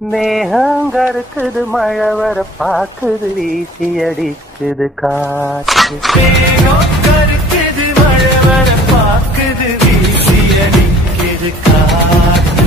மேகம் கருக்குது மழை வர பாக்குது வீசி அடிக்குது காற்று. மேகம் கருக்குது மழை வர பாக்குது வீசி அடிக்குது காற்று.